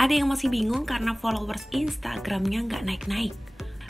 Ada yang masih bingung karena followers Instagramnya nggak naik-naik.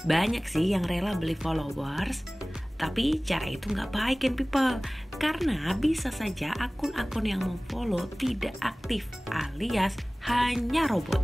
Banyak sih yang rela beli followers, tapi cara itu nggak baik kan people. Karena bisa saja akun-akun yang memfollow tidak aktif alias hanya robot.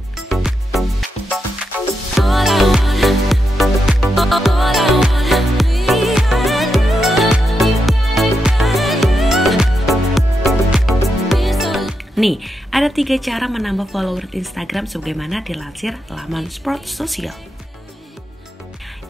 Nih, ada tiga cara menambah follower Instagram sebagaimana dilansir laman Sport Sosial.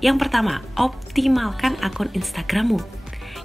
Yang pertama, optimalkan akun Instagrammu.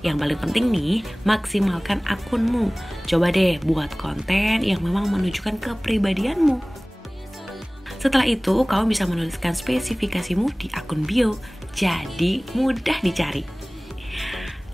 Yang paling penting nih, maksimalkan akunmu. Coba deh buat konten yang memang menunjukkan kepribadianmu. Setelah itu, kamu bisa menuliskan spesifikasimu di akun bio, jadi mudah dicari.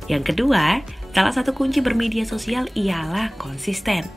Yang kedua, salah satu kunci bermedia sosial ialah konsisten.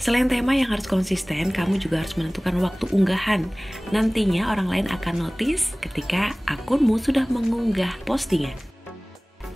Selain tema yang harus konsisten, kamu juga harus menentukan waktu unggahan. Nantinya orang lain akan notice ketika akunmu sudah mengunggah postingan.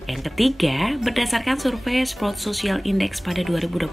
Yang ketiga, berdasarkan survei Sprout Social Index pada 2020,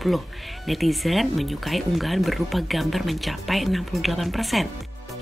netizen menyukai unggahan berupa gambar mencapai 68%.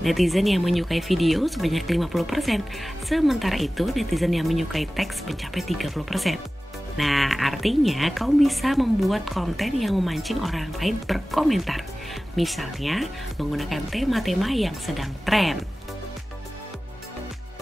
Netizen yang menyukai video sebanyak 50%, sementara itu netizen yang menyukai teks mencapai 30%. Nah, artinya kamu bisa membuat konten yang memancing orang lain berkomentar. Misalnya, menggunakan tema-tema yang sedang tren.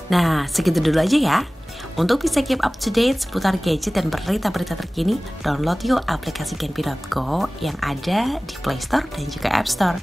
Nah, segitu dulu aja ya. Untuk bisa keep up to date seputar gadget dan berita-berita terkini, download yuk aplikasi Genpi.co yang ada di Play Store dan juga App Store.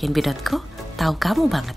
Genpi.co, tahu kamu banget.